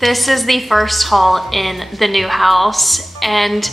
This is the first haul in the new house and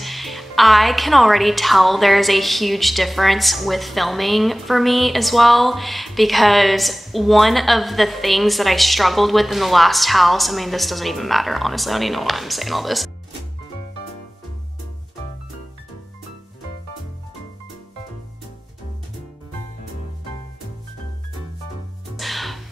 I can already tell there is a huge difference with filming for me as well because one of the things that I struggled with in the last house, I mean, this doesn't even matter, honestly, I don't even know why I'm saying all this.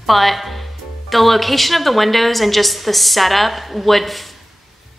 But the location of the windows and just the setup would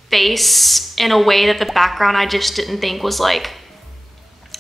face in a way that the background I just didn't think was like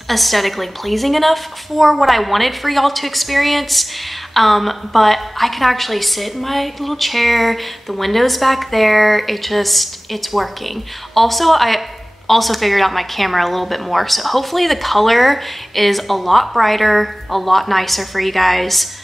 aesthetically pleasing enough for what I wanted for y'all to experience. Um, but I can actually sit in my little chair, the window's back there, it just, it's working. Also, I also figured out my camera a little bit more, so hopefully the color is a lot brighter, a lot nicer for you guys.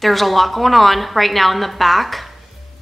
There's a lot going on right now in the back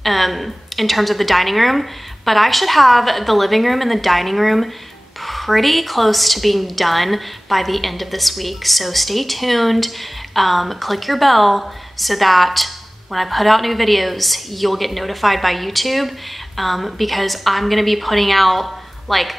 um, in terms of the dining room, but I should have the living room and the dining room pretty close to being done by the end of this week. So stay tuned, um, click your bell so that when I put out new videos, you'll get notified by YouTube um, because I'm gonna be putting out like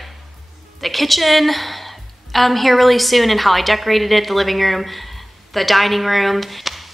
the kitchen um, here really soon and how I decorated it, the living room, the dining room.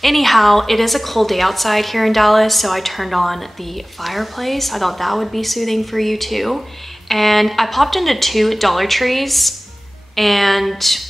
Anyhow, it is a cold day outside here in Dallas, so I turned on the fireplace. I thought that would be soothing for you too. And I popped into two Dollar Trees and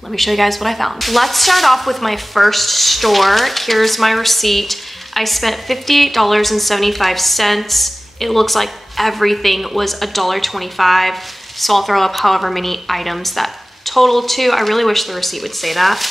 let me show you guys what I found. Let's start off with my first store. Here's my receipt. I spent $58.75. It looks like everything was $1.25. So I'll throw up however many items that total to. I really wish the receipt would say that.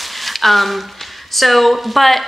Um, so, but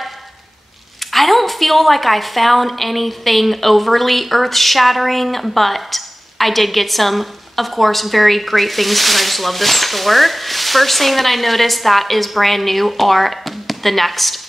I don't feel like I found anything overly earth shattering, but I did get some, of course, very great things because I just love this store. First thing that I noticed that is brand new are the next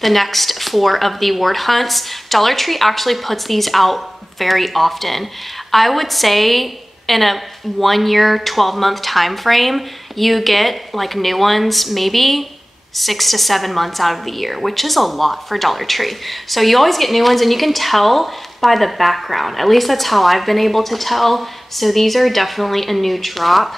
the next four of the word hunts. Dollar Tree actually puts these out very often. I would say in a one year, 12 month time frame, you get like new ones maybe six to seven months out of the year, which is a lot for Dollar Tree. So you always get new ones and you can tell by the background. At least that's how I've been able to tell. So these are definitely a new drop.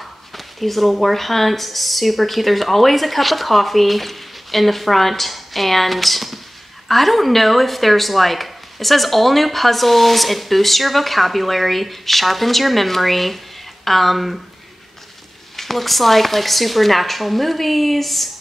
These little word hunts, super cute. There's always a cup of coffee in the front and I don't know if there's like, it says all new puzzles, it boosts your vocabulary, sharpens your memory. Um, looks like like supernatural movies,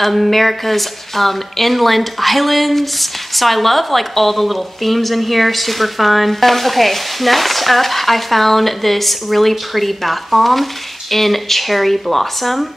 America's um, inland islands. So I love like all the little themes in here, super fun. Um, okay, next up, I found this really pretty bath bomb in Cherry Blossom.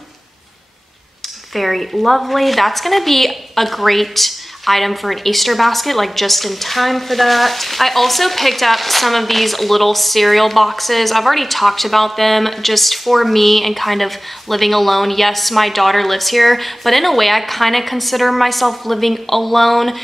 Very lovely. That's gonna be a great item for an Easter basket, like just in time for that. I also picked up some of these little cereal boxes. I've already talked about them just for me and kind of living alone. Yes, my daughter lives here, but in a way I kind of consider myself living alone,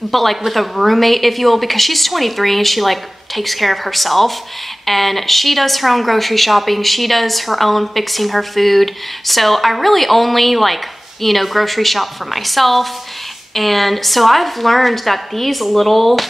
but like with a roommate, if you will, because she's 23 and she like takes care of herself and she does her own grocery shopping. She does her own fixing her food. So I really only like, you know, grocery shop for myself and so I've learned that these little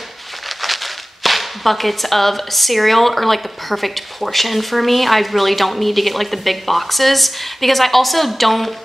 buckets of cereal are like the perfect portion for me. I really don't need to get like the big boxes because I also don't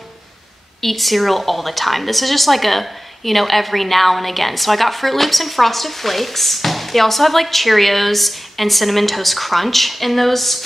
eat cereal all the time. This is just like a, you know, every now and again. So I got Froot Loops and Frosted Flakes. They also have like Cheerios and Cinnamon Toast Crunch in those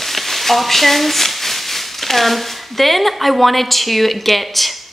options. Um, then I wanted to get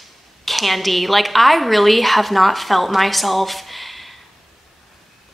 candy. Like I really have not felt myself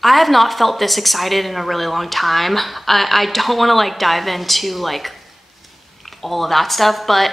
I have not felt this excited in a really long time. I, I don't want to like dive into like all of that stuff, but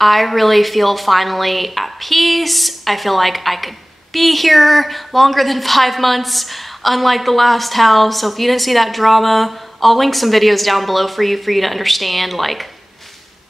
I really feel finally at peace. I feel like I could be here longer than five months, unlike the last house. So if you didn't see that drama, I'll link some videos down below for you for you to understand like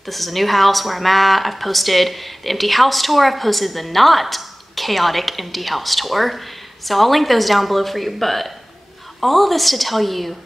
this is a new house where I'm at. I've posted the empty house tour. I've posted the not chaotic empty house tour. So I'll link those down below for you. But all of this to tell you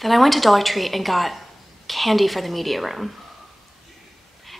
that I went to Dollar Tree and got candy for the media room.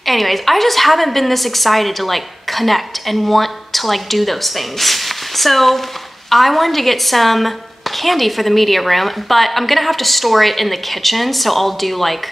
Anyways, I just haven't been this excited to like connect and want to like do those things. So I wanted to get some candy for the media room, but I'm gonna have to store it in the kitchen. So I'll do like,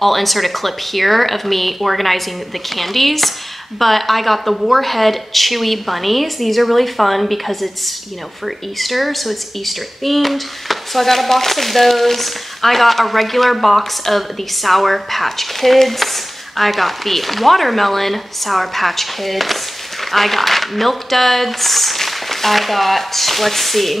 I'll insert a clip here of me organizing the candies. But I got the Warhead Chewy Bunnies. These are really fun because it's, you know, for Easter, so it's Easter themed. So I got a box of those. I got a regular box of the Sour Patch Kids. I got the Watermelon Sour Patch Kids. I got Milk Duds. I got, let's see.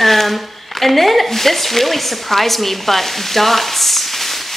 Um, and then this really surprised me, but Dots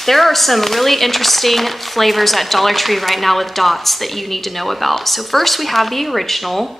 there are some really interesting flavors at Dollar Tree right now with dots that you need to know about. So first we have the original,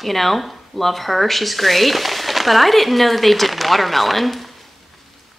you know, love her, she's great. But I didn't know that they did watermelon.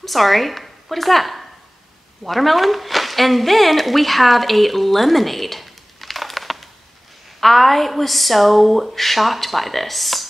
I'm sorry, what is that? Watermelon? And then we have a lemonade. I was so shocked by this.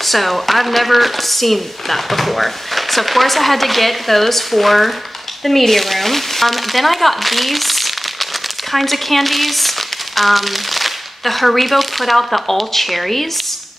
So I've never seen that before. So of course I had to get those for the media room. Um, then I got these kinds of candies. Um, the Haribo put out the all cherries.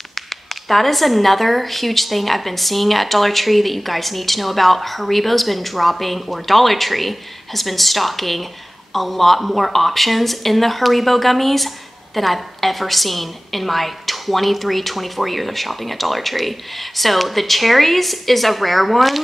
That is another huge thing I've been seeing at Dollar Tree that you guys need to know about. Haribo's been dropping, or Dollar Tree has been stocking a lot more options in the Haribo gummies than I've ever seen in my 23, 24 years of shopping at Dollar Tree. So the cherries is a rare one.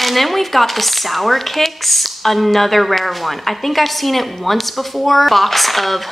And then we've got the Sour Kicks, another rare one. I think I've seen it once before. Box of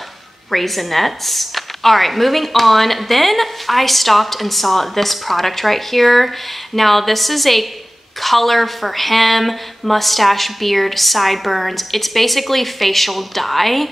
Raisinets. All right, moving on. Then I stopped and saw this product right here. Now this is a color for him, mustache, beard, sideburns. It's basically facial dye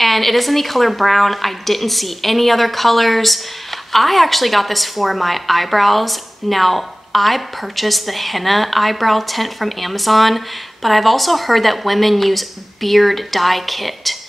and it is in the color brown. I didn't see any other colors. I actually got this for my eyebrows. Now, I purchased the henna eyebrow tint from Amazon, but I've also heard that women use beard dye kit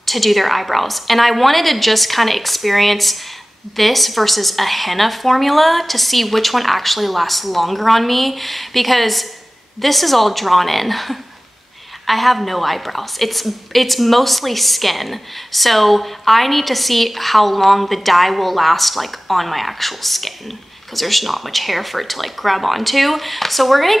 to do their eyebrows. And I wanted to just kind of experience this versus a henna formula to see which one actually lasts longer on me because this is all drawn in. I have no eyebrows. It's, it's mostly skin. So I need to see how long the dye will last like on my actual skin because there's not much hair for it to like grab onto. So we're gonna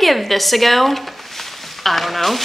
give this a go. I don't know.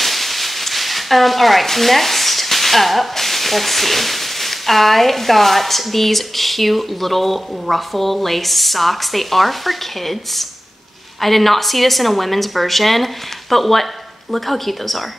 Um, all right, next up, let's see. I got these cute little ruffle lace socks. They are for kids. I did not see this in a women's version, but what, look how cute those are.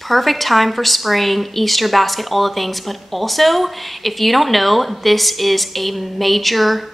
Perfect time for spring, Easter basket, all the things, but also, if you don't know, this is a major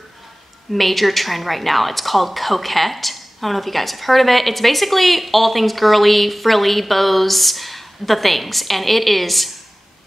major trend right now. It's called coquette. I don't know if you guys have heard of it. It's basically all things girly, frilly, bows, the things. And it is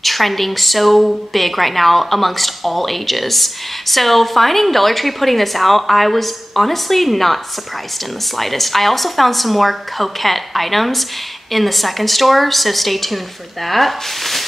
trending so big right now amongst all ages. So finding Dollar Tree putting this out, I was honestly not surprised in the slightest. I also found some more coquette items in the second store, so stay tuned for that.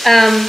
Um,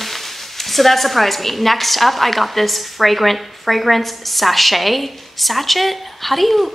so that surprised me. Next up, I got this fragrant fragrance sachet Sachet? How do you,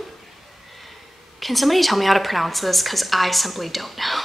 can somebody tell me how to pronounce this? Because I simply don't know.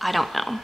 I don't know.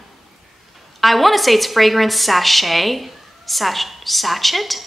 I want to say it's fragrance sachet, sach sachet.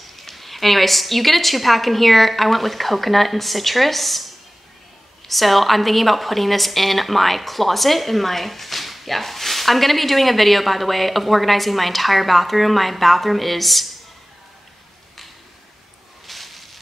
Anyways, you get a two pack in here. I went with coconut and citrus. So I'm thinking about putting this in my closet in my, yeah. I'm gonna be doing a video, by the way, of organizing my entire bathroom. My bathroom is,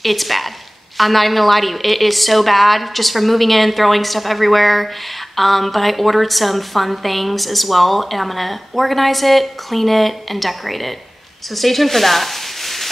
it's bad. I'm not even gonna lie to you, it is so bad just from moving in, throwing stuff everywhere. Um, but I ordered some fun things as well and I'm gonna organize it, clean it, and decorate it. So stay tuned for that.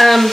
Um,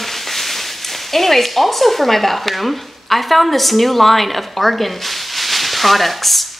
anyways, also for my bathroom, I found this new line of Argan products.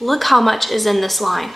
Look how much is in this line.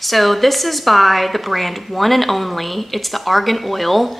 So this is by the brand One and Only. It's the Argan Oil.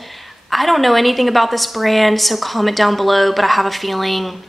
I don't know anything about this brand, so comment down below, but I have a feeling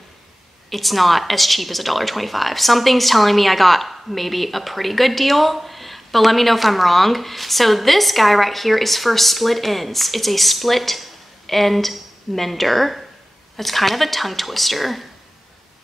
it's not as cheap as $1.25. Something's telling me I got maybe a pretty good deal, but let me know if I'm wrong. So this guy right here is for split ends. It's a split end mender. That's kind of a tongue twister.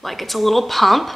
Like it's a little pump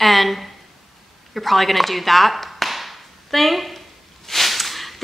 and you're probably gonna do that thing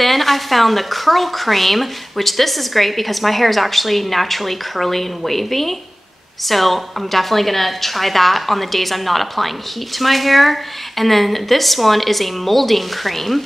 then I found the curl cream, which this is great because my hair is actually naturally curly and wavy. So I'm definitely gonna try that on the days I'm not applying heat to my hair. And then this one is a molding cream.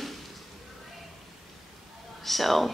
So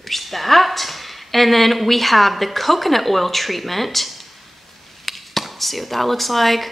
there's that. And then we have the coconut oil treatment. Let's see what that looks like.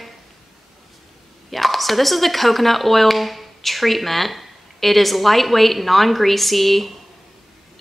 Yeah, so this is the coconut oil treatment. It is lightweight, non-greasy,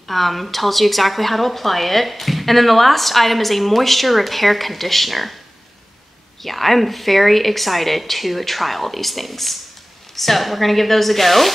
um, tells you exactly how to apply it. And then the last item is a moisture repair conditioner. Yeah, I'm very excited to try all these things. So we're gonna give those a go.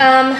Um,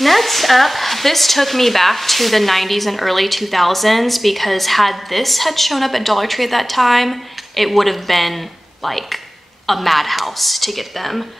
next up, this took me back to the 90s and early 2000s because had this had shown up at Dollar Tree at that time, it would have been like a madhouse to get them.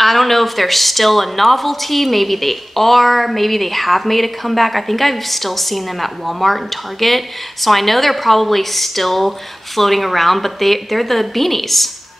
I don't know if they're still a novelty. Maybe they are. Maybe they have made a comeback. I think I've still seen them at Walmart and Target. So I know they're probably still floating around, but they, they're the beanies.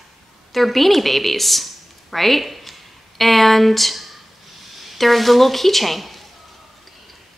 They're beanie babies, right? And they're the little keychain.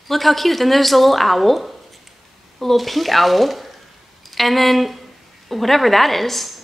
Look how cute. Then there's a little owl, a little pink owl. And then whatever that is,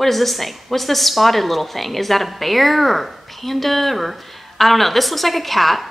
what is this thing? What's this spotted little thing? Is that a bear or panda or, I don't know. This looks like a cat.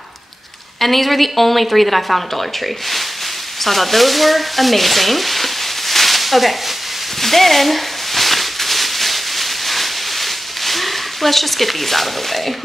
And these were the only three that I found at Dollar Tree. So I thought those were amazing. Okay, then let's just get these out of the way.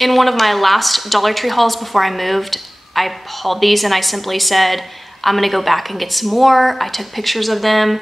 In one of my last Dollar Tree hauls before I moved, I hauled these and I simply said, I'm gonna go back and get some more. I took pictures of them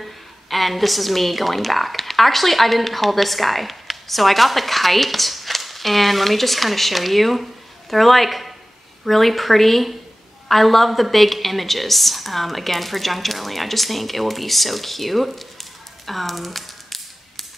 and this is me going back. Actually, I didn't haul this guy. So I got the kite and let me just kind of show you. They're like really pretty. I love the big images, um, again, for junk journaling. I just think it will be so cute. Um,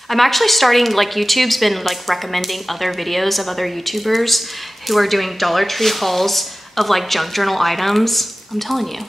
I'm actually starting, like YouTube's been like recommending other videos of other YouTubers who are doing Dollar Tree hauls of like junk journal items. I'm telling you.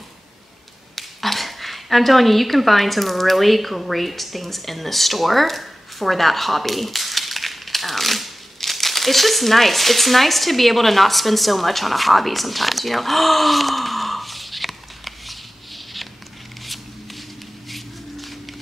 I'm telling you, you can find some really great things in the store for that hobby. Um, it's just nice. It's nice to be able to not spend so much on a hobby sometimes, you know?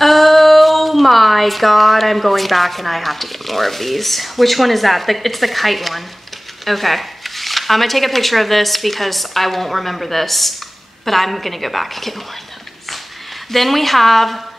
oh my God, I'm going back and I have to get more of these. Which one is that? The, it's the kite one. Okay. I'm gonna take a picture of this because I won't remember this, but I'm gonna go back and get more. Then we have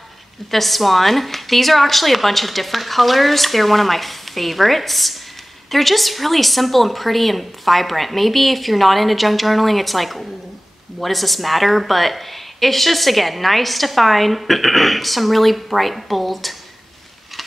this one. These are actually a bunch of different colors. They're one of my favorites. They're just really simple and pretty and vibrant. Maybe if you're not into junk journaling, it's like, what does this matter? But it's just, again, nice to find some really bright, bold,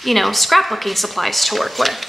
you know, scrapbooking supplies to work with.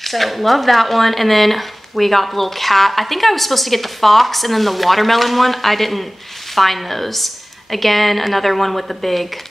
So love that one. And then we got the little cat. I think I was supposed to get the fox and then the watermelon one. I didn't find those. Again, another one with the big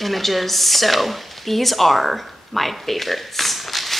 images. So these are my favorites.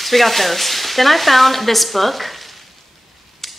So we got those. Then I found this book.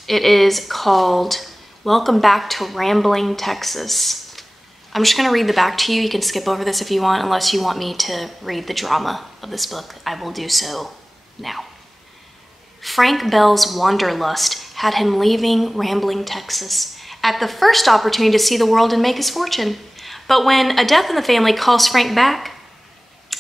It is called Welcome Back to Rambling, Texas. I'm just gonna read the back to you. You can skip over this if you want, unless you want me to read the drama of this book. I will do so now. Frank Bell's wanderlust had him leaving Rambling, Texas at the first opportunity to see the world and make his fortune. But when a death in the family calls Frank back,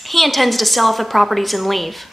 he intends to sell off the properties and leave.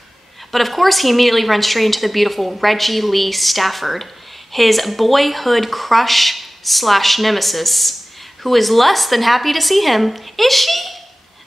But of course, he immediately runs straight into the beautiful Reggie Lee Stafford, his boyhood crush slash nemesis, who is less than happy to see him. Is she?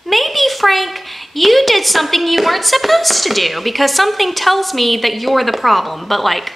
Maybe, Frank, you did something you weren't supposed to do because something tells me that you're the problem, but like,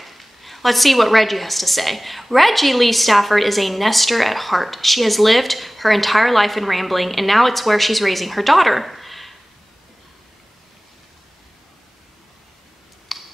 Let's see what Reggie has to say. Reggie Lee Stafford is a nester at heart. She has lived her entire life in Rambling, and now it's where she's raising her daughter.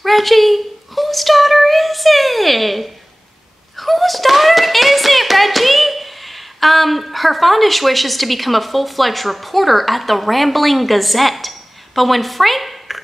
Reggie, whose daughter is it? Whose daughter is it, Reggie? Um, her fondest wish is to become a full-fledged reporter at the Rambling Gazette. But when Frank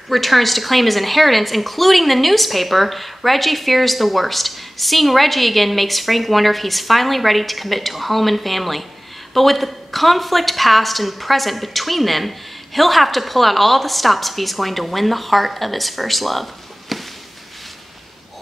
returns to claim his inheritance, including the newspaper, Reggie fears the worst. Seeing Reggie again makes Frank wonder if he's finally ready to commit to a home and family. But with the conflict past and present between them, he'll have to pull out all the stops if he's going to win the heart of his first love.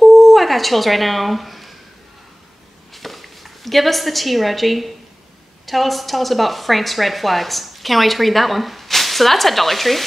Ooh, I got chills right now. Give us the tea, Reggie. Tell us, tell us about Frank's red flags. Can't wait to read that one. So that's at Dollar Tree.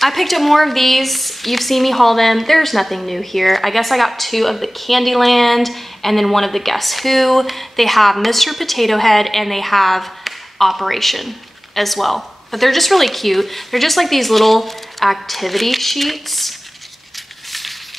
I picked up more of these. You've seen me haul them. There's nothing new here. I guess I got two of the Candyland and then one of the Guess Who. They have Mr. Potato Head and they have Operation as well. But they're just really cute. They're just like these little activity sheets.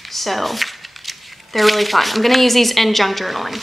So they're really fun. I'm gonna use these in junk journaling.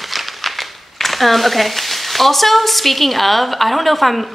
Um, okay, also speaking of, I don't know if I'm,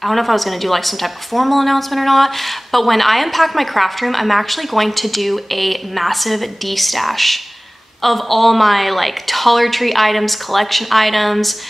I don't know if I was gonna do like some type of formal announcement or not, but when I unpack my craft room, I'm actually going to do a massive de-stash of all my like Dollar Tree items, collection items,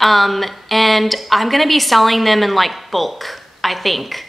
um, and I'm gonna be selling them in like bulk, I think,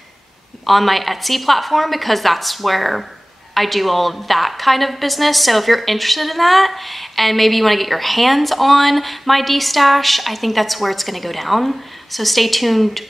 on my Etsy platform because that's where I do all that kind of business. So if you're interested in that and maybe you wanna get your hands on my D-stash, I think that's where it's gonna go down. So stay tuned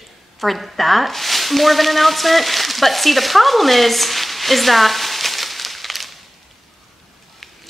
for that more of an announcement. But see, the problem is, is that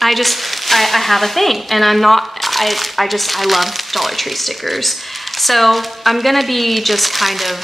I just, I, I have a thing and I'm not, I, I just, I love Dollar Tree stickers. So I'm gonna be just kind of,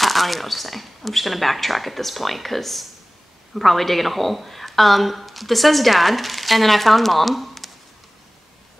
I, I don't even know what to say. I'm just gonna backtrack at this point because I'm probably digging a hole. Um, this says dad, and then I found mom.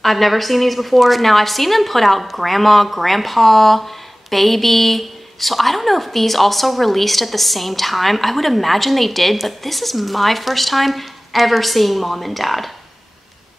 I've never seen these before. Now I've seen them put out grandma, grandpa, baby. So I don't know if these also released at the same time. I would imagine they did, but this is my first time ever seeing mom and dad.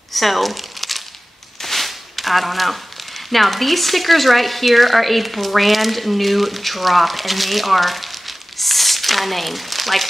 So, I don't know. Now, these stickers right here are a brand new drop and they are stunning. Like,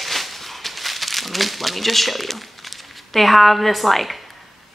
let me, let me just show you. They have this like,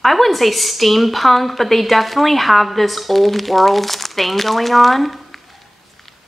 I wouldn't say steampunk, but they definitely have this old world thing going on.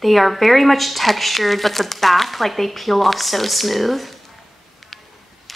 They are very much textured, but the back, like they peel off so smooth.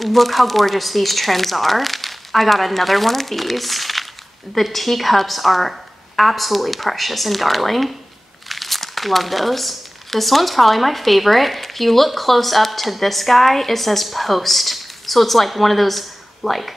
Look how gorgeous these trims are. I got another one of these. The teacups are absolutely precious and darling. Love those. This one's probably my favorite. If you look close up to this guy, it says post. So it's like one of those like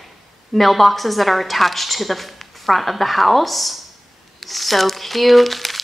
mailboxes that are attached to the front of the house. So cute.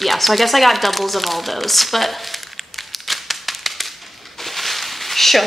Yeah, so I guess I got doubles of all those, but sure.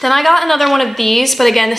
Then I got another one of these, but again,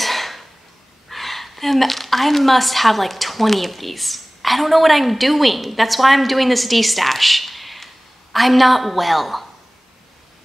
I must have like 20 of these. I don't know what I'm doing. That's why I'm doing this D-stash. I'm not well.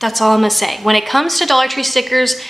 That's all I'm gonna say. When it comes to Dollar Tree stickers,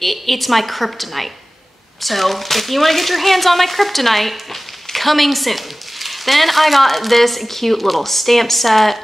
it's my kryptonite. So if you wanna get your hands on my kryptonite, coming soon. Then I got this cute little stamp set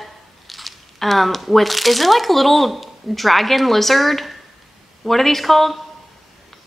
um, with, is it like a little dragon lizard? What are these called?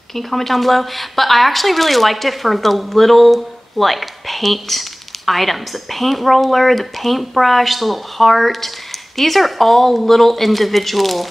Can you comment down below? But I actually really liked it for the little like paint items. The paint roller, the paintbrush, the little heart. These are all little individual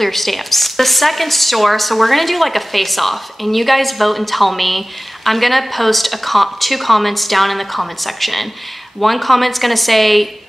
clear stamps. The second store, so we're gonna do like a face off and you guys vote and tell me. I'm gonna post a com two comments down in the comment section. One comment's gonna say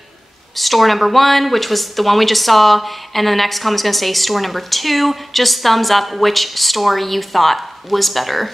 store number one, which was the one we just saw, and then the next comment's gonna say store number two. Just thumbs up which store you thought was better.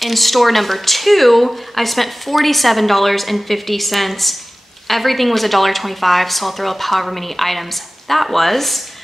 In store number two, I spent $47.50. Everything was $1.25, so I'll throw up however many items that was.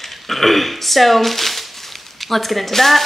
So let's get into that.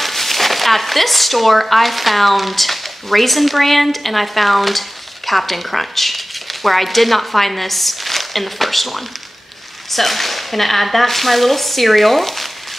At this store, I found Raisin Bran and I found Captain Crunch, where I did not find this in the first one. So I'm gonna add that to my little cereal.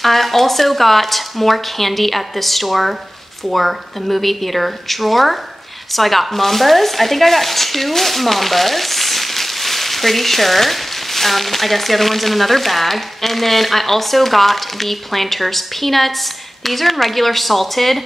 I also got more candy at this store for the movie theater drawer. So I got Mambas. I think I got two Mambas, pretty sure. Um, I guess the other one's in another bag. And then I also got the Planters Peanuts. These are in regular salted.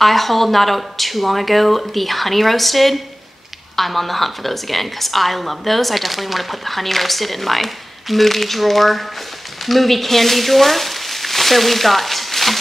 I hauled not too long ago the honey roasted. I'm on the hunt for those again because I love those. I definitely want to put the honey roasted in my movie drawer, movie candy drawer. So we've got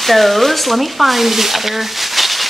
those. Let me find the other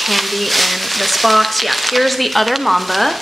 candy in this box. Yeah, here's the other Mamba.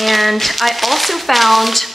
And I also found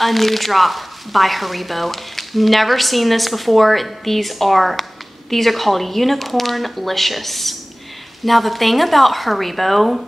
a new drop by Haribo. Never seen this before. These are, these are called Unicorn Licious. Now the thing about Haribo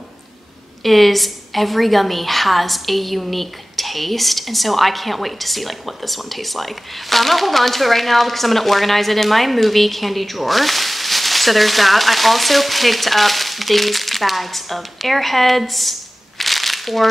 is every gummy has a unique taste. And so I can't wait to see like what this one tastes like. But I'm gonna hold on to it right now because I'm gonna organize it in my movie candy drawer. So there's that. I also picked up these bags of Airheads for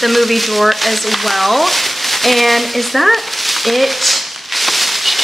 the movie drawer as well. And is that it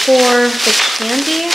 for the candy?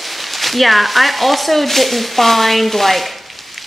Yeah, I also didn't find like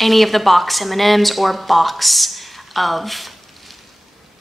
any of the box M&Ms or box of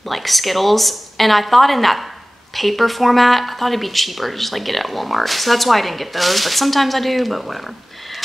like Skittles. And I thought in that paper format, I thought it'd be cheaper to just like get it at Walmart. So that's why I didn't get those, but sometimes I do, but whatever.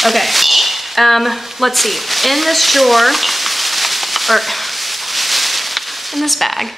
Okay, um, let's see. In this drawer, or in this bag,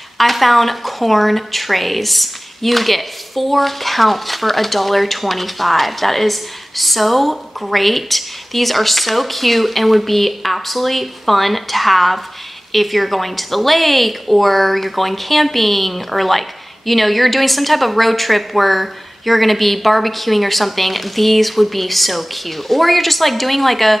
I found corn trays. You get four count for a dollar twenty-five. That is so great. These are so cute and would be absolutely fun to have if you're going to the lake or you're going camping or like, you know, you're doing some type of road trip where you're gonna be barbecuing or something, these would be so cute. Or you're just like doing like a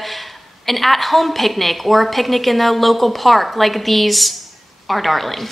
an at-home picnic or a picnic in a local park. Like these are darling.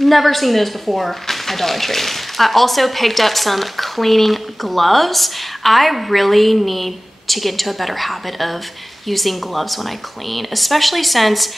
Never seen those before at Dollar Tree. I also picked up some cleaning gloves. I really need to get into a better habit of using gloves when I clean, especially since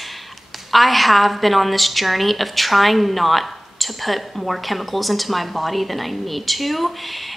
I have been on this journey of trying not to put more chemicals into my body than I need to.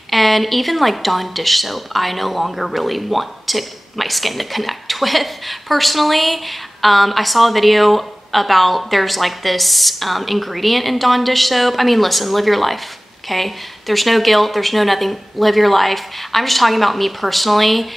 And even like Dawn dish soap, I no longer really want to my skin to connect with personally. Um, I saw a video about there's like this um, ingredient in Dawn dish soap. I mean, listen, live your life, okay? There's no guilt, there's no nothing, live your life. I'm just talking about me personally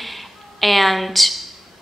and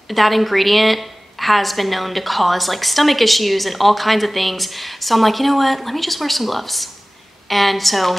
that ingredient has been known to cause like stomach issues and all kinds of things. So I'm like, you know what? Let me just wear some gloves. And so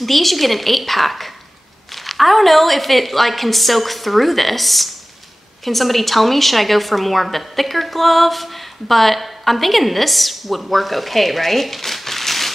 these you get an eight pack. I don't know if it like can soak through this. Can somebody tell me, should I go for more of the thicker glove? But I'm thinking this would work okay, right?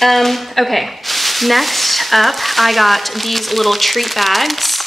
Um, okay, next up, I got these little treat bags.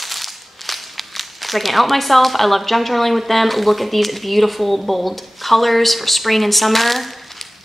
I can't help myself. I love junk journaling with them. Look at these beautiful, bold colors for spring and summer.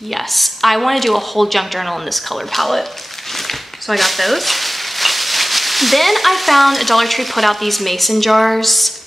Yes, I wanna do a whole junk journal in this color palette. So I got those. Then I found a Dollar Tree put out these mason jars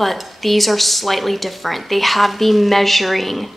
but these are slightly different. They have the measuring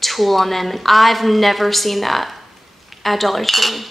tool on them and I've never seen that at Dollar Tree.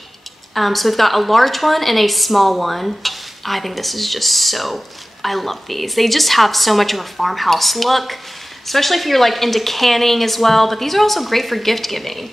Um, so we've got a large one and a small one. I think this is just so, I love these. They just have so much of a farmhouse look, especially if you're like into canning as well, but these are also great for gift giving.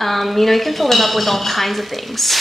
Um, you know, you can fill them up with all kinds of things.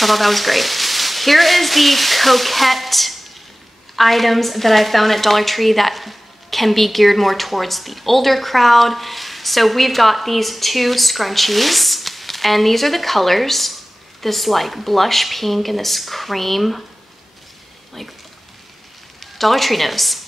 I thought that was great. Here is the Coquette items that I found at Dollar Tree that can be geared more towards the older crowd. So we've got these two scrunchies and these are the colors. This like blush pink and this cream, like Dollar Tree knows.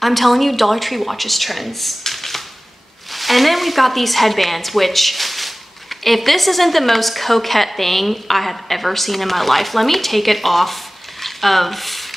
I'm telling you, Dollar Tree watches trends. And then we've got these headbands, which if this isn't the most coquette thing I have ever seen in my life, let me take it off of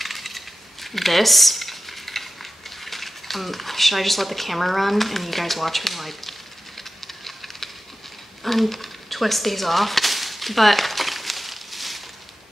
this. Um, should I just let the camera run and you guys watch me like untwist these off? But,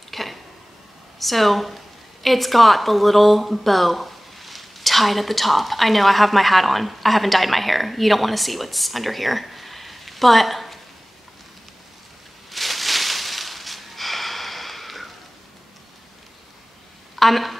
okay. So it's got the little bow tied at the top. I know I have my hat on. I haven't dyed my hair. You don't want to see what's under here. But I'm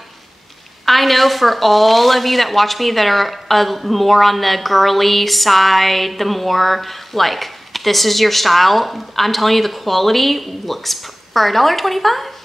I know for all of you that watch me that are uh, more on the girly side, the more like, this is your style, I'm telling you the quality looks, for a dollar twenty-five.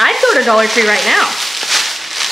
I'd go to Dollar Tree right now.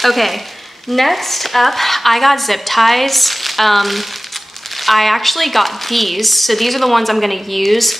Okay, next up, I got zip ties. Um, I actually got these. So these are the ones I'm gonna use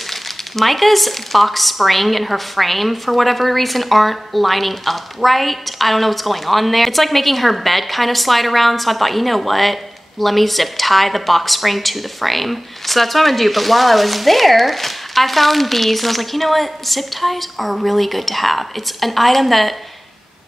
Micah's box spring and her frame, for whatever reason, aren't lining up right. I don't know what's going on there. It's like making her bed kind of slide around, so I thought, you know what? Let me zip tie the box spring to the frame. So that's what I'm gonna do, but while I was there, I found these and I was like, you know what? Zip ties are really good to have. It's an item that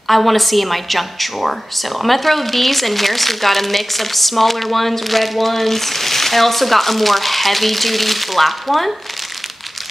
I wanna see in my junk drawer. So I'm gonna throw these in here. So we've got a mix of smaller ones, red ones. I also got a more heavy duty black one.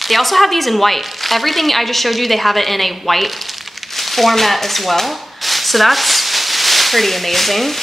They also have these in white. Everything I just showed you, they have it in a white format as well. So that's pretty amazing.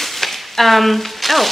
Um, oh,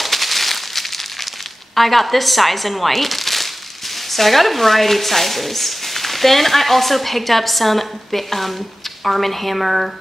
I got this size in white. So I got a variety of sizes. Then I also picked up some um, Arm & Hammer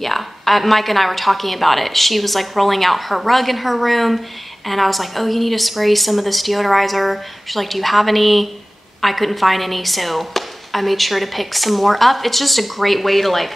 yeah, Mike and I were talking about it. She was like rolling out her rug in her room and I was like, oh, you need to spray some of this deodorizer. She's like, do you have any? I couldn't find any, so I made sure to pick some more up. It's just a great way to like,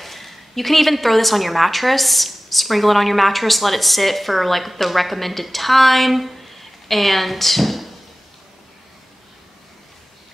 you can even throw this on your mattress, sprinkle it on your mattress, let it sit for like the recommended time, and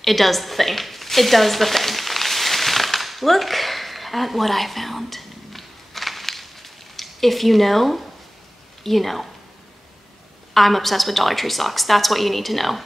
it does the thing. It does the thing. Look at what I found. If you know, you know. I'm obsessed with Dollar Tree socks. That's what you need to know.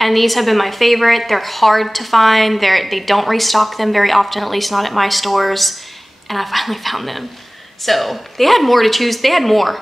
And these have been my favorite. They're hard to find. They're, they don't restock them very often, at least not at my stores. And I finally found them. So they had more to choose. They had more.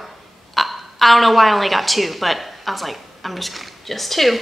I, I don't know why I only got two, but I was like, I'm just, just two.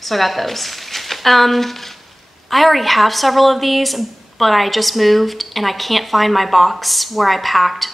So I got those. Um, I already have several of these, but I just moved and I can't find my box where I packed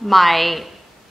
my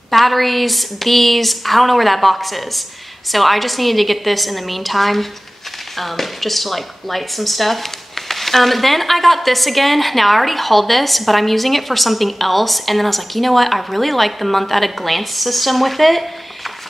batteries, these, I don't know where that box is. So I just needed to get this in the meantime, um, just to like light some stuff. Um, then I got this again. Now I already hauled this, but I'm using it for something else. And then I was like, you know what? I really like the month at a glance system with it.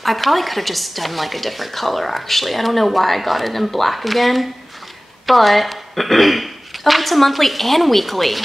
I probably could have just done like a different color actually. I don't know why I got it in black again, but, oh, it's a monthly and weekly.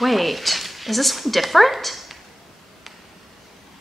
Wait, is this one different?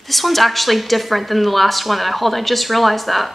This one's actually different than the last one that I hauled. I just realized that.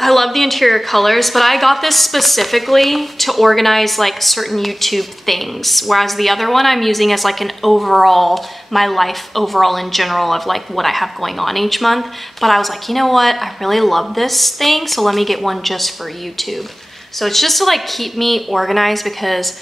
I love the interior colors, but I got this specifically to organize like certain YouTube things. Whereas the other one I'm using as like an overall, my life overall in general of like what I have going on each month. But I was like, you know what? I really love this thing. So let me get one just for YouTube. So it's just to like keep me organized because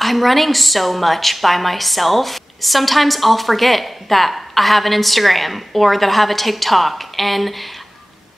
I'm running so much by myself sometimes I'll forget that I have an Instagram or that I have a TikTok and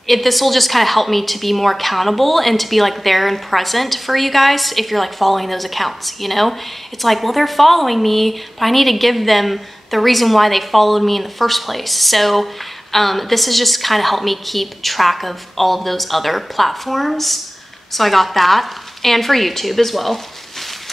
it, this will just kind of help me to be more accountable and to be like there and present for you guys if you're like following those accounts, you know? It's like, well, they're following me, but I need to give them the reason why they followed me in the first place. So um, this has just kind of helped me keep track of all of those other platforms. So I got that and for YouTube as well.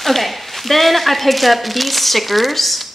Okay, then I picked up these stickers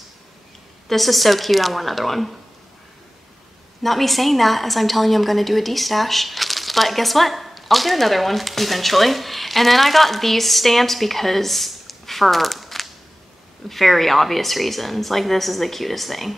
this is so cute. I want another one. Not me saying that as I'm telling you I'm going to do a D-stash. But guess what? I'll get another one eventually. And then I got these stamps because for very obvious reasons. Like this is the cutest thing.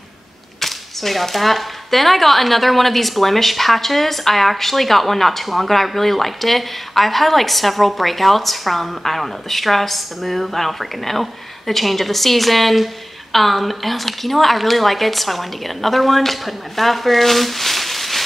So we got that. Then I got another one of these blemish patches. I actually got one not too long ago. I really liked it. I've had like several breakouts from, I don't know, the stress, the move, I don't freaking know, the change of the season, um, and I was like, you know what, I really like it, so I wanted to get another one to put in my bathroom.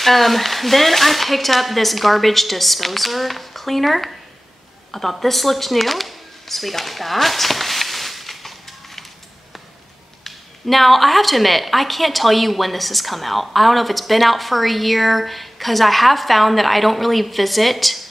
Um, then I picked up this garbage disposer cleaner. I thought this looked new, so we got that. Now, I have to admit, I can't tell you when this has come out. I don't know if it's been out for a year, because I have found that I don't really visit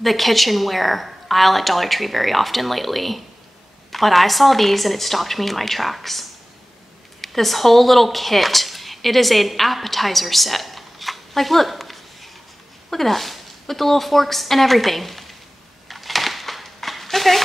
the kitchenware aisle at Dollar Tree very often lately. But I saw these and it stopped me in my tracks. This whole little kit, it is an appetizer set. Like look, look at that, with the little forks and everything. Okay.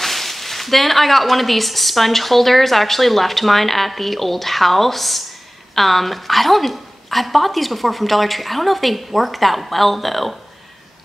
Then I got one of these sponge holders. I actually left mine at the old house. Um, I don't, I've bought these before from Dollar Tree. I don't know if they work that well though.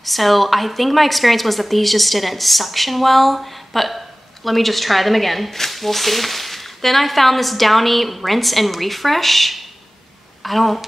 So I think my experience was that these just didn't suction well, but let me just try them again. We'll see. Then I found this Downy Rinse and Refresh. I don't,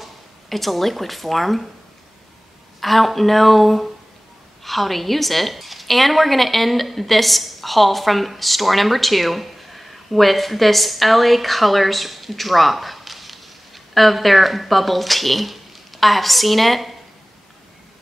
it's a liquid form. I don't know how to use it. And we're gonna end this haul from store number two with this LA Colors drop of their bubble tea. I have seen it.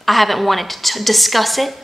I haven't wanted to discuss it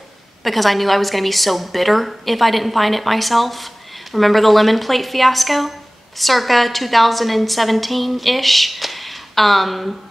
because I knew I was gonna be so bitter if I didn't find it myself. Remember the lemon plate fiasco? Circa 2017-ish. Um,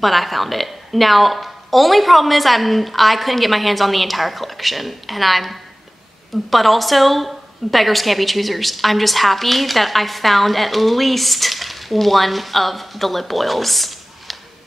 but I found it. Now, Only problem is I'm I couldn't get my hands on the entire collection and I'm but also beggars can't be choosers. I'm just happy that I found at least one of the lip oils.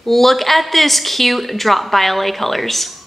Look at this cute drop by LA colors.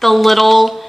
The little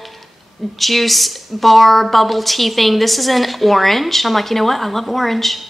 juice bar bubble tea thing. This is an orange. I'm like, you know what? I love orange.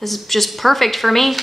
This is just perfect for me.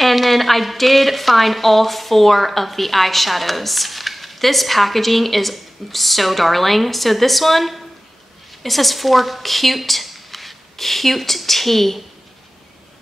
And then I did find all four of the eyeshadows. This packaging is so darling. So this one, it says for cute, cute tea.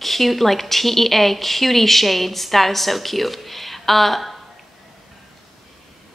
Cute, like T-E-A, cutie shades. That is so cute. Uh,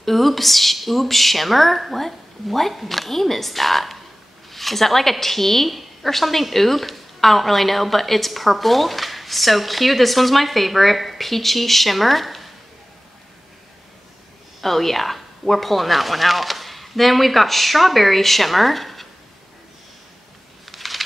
Oops, Oob Shimmer? What? What name is that? Is that like a T or something? Oob? I don't really know, but it's purple. So cute. This one's my favorite. Peachy Shimmer. Oh yeah, we're pulling that one out. Then we've got Strawberry Shimmer.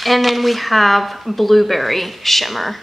And then we have Blueberry Shimmer.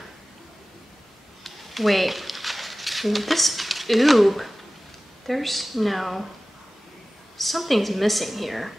Wait, this oob. There's no, something's missing here.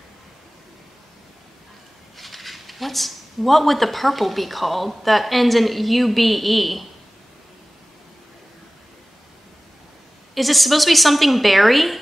What's, what would the purple be called that ends in UBE? Is it supposed to be something berry?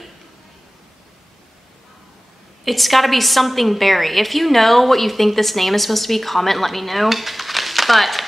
It's gotta be something berry. If you know what you think this name is supposed to be, comment let me know. But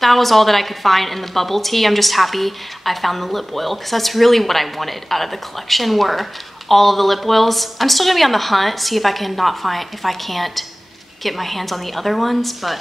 that was all that I could find in the bubble tea. I'm just happy I found the lip oil because that's really what I wanted out of the collection were all of the lip oils. I'm still gonna be on the hunt, see if I can not find, if I can't get my hands on the other ones, but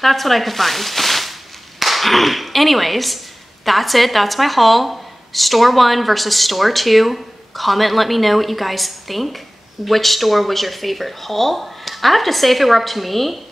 that's what I could find. Anyways, that's it, that's my haul. Store one versus store two. Comment and let me know what you guys think. Which store was your favorite haul? I have to say if it were up to me,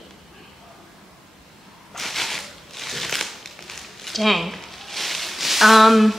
dang. Um,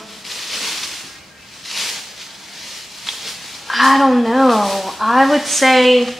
I don't know. I would say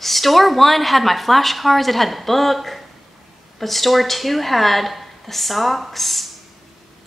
store one had my flashcards, it had the book, but store two had the socks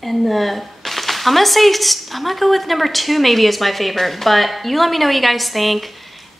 and the, I'm gonna say, I'm gonna go with number two maybe is my favorite, but you let me know what you guys think.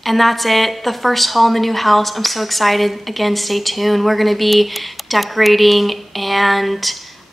And that's it, the first haul in the new house. I'm so excited. Again, stay tuned. We're gonna be decorating and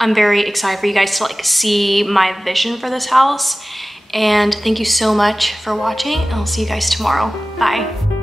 I'm very excited for you guys to like see my vision for this house. And thank you so much for watching and I'll see you guys tomorrow. Bye.